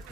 quick.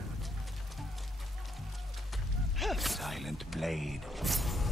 Silent blade,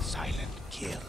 silent kill.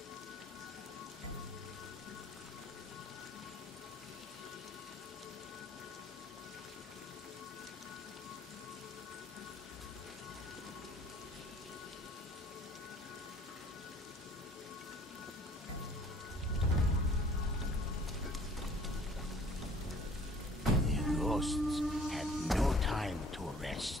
Ghosts had no time to rest.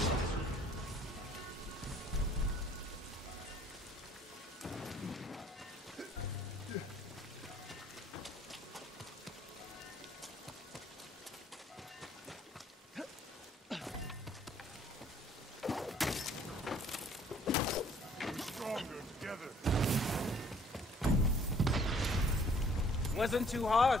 Wasn't too hard.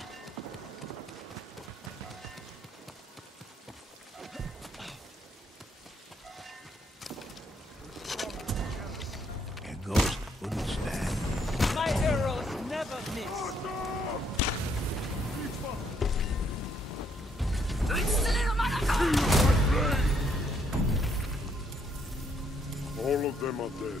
Them are dead.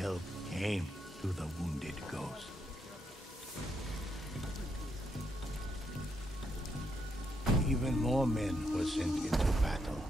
Help came to the wounded ghost. Even more men were sent into battle.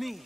Me.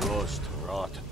Ghost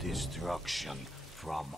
destruction from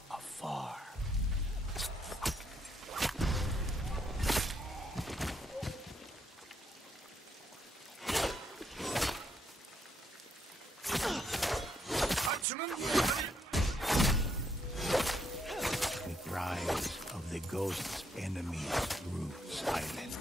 enemies grew silent.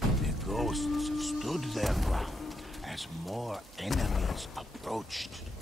The ghosts stood their ground as more enemies approached.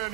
The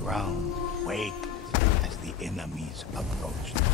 ground quaked as the enemies approach.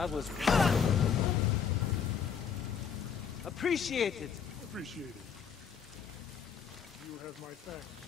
That was appreciated. Appreciate it. You have my thanks.